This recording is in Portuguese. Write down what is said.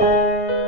Música